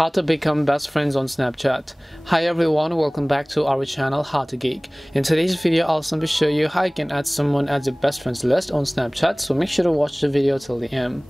how to become best friends on Snapchat. Hi everyone, welcome back to our channel How to Geek. In today's video, I'll simply show you how you can add someone as your best friends list on Snapchat, so make sure to watch the video till the end.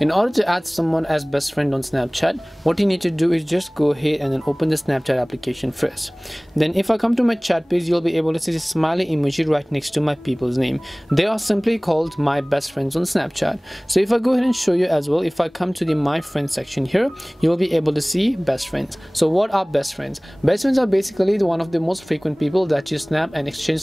In order to add someone as best friend on Snapchat, what you need to do is just go ahead and then open the Snapchat application first. Then if I come to my chat page, you'll be able to see the smiley emoji right next to my people's name. They are simply called my best friends on Snapchat. So if I go ahead and show you as well, if I come to the my friends section here, you'll be able to see best friends. So what are best friends? Best friends are basically the one of the most frequent people that you snap and exchange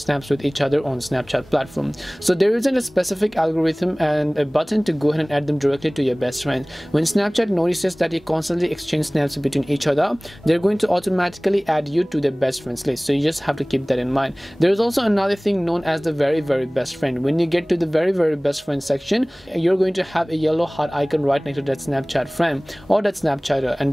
snaps with each other on Snapchat platform. So there isn't a specific algorithm and a button to go ahead and add them directly to your best friend. When Snapchat notices that you constantly exchange snaps between each other, they're going to automatically add you to their best friends list. So you just have to keep that in mind. There's also another thing known as the very very best friend. When you get to the very very best friend section, you're going to have a yellow heart icon right next to that Snapchat friend or that Snapchatter and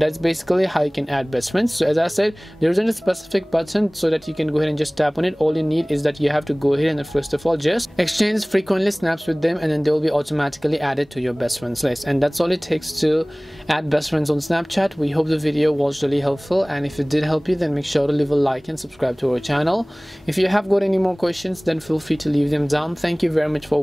that's basically how you can add best friends. So as I said, there isn't a specific button so that you can go ahead and just tap on it. All you need is that you have to go ahead and first of all just exchange frequently snaps with them and then they will be automatically added to your best friends list and that's all it takes to add best friends on snapchat. We hope the video was really helpful and if it did help you then make sure to leave a like and subscribe to our channel. If you have got any more questions then feel free to leave them down. Thank you very much for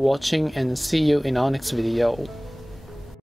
watching and see you in our next video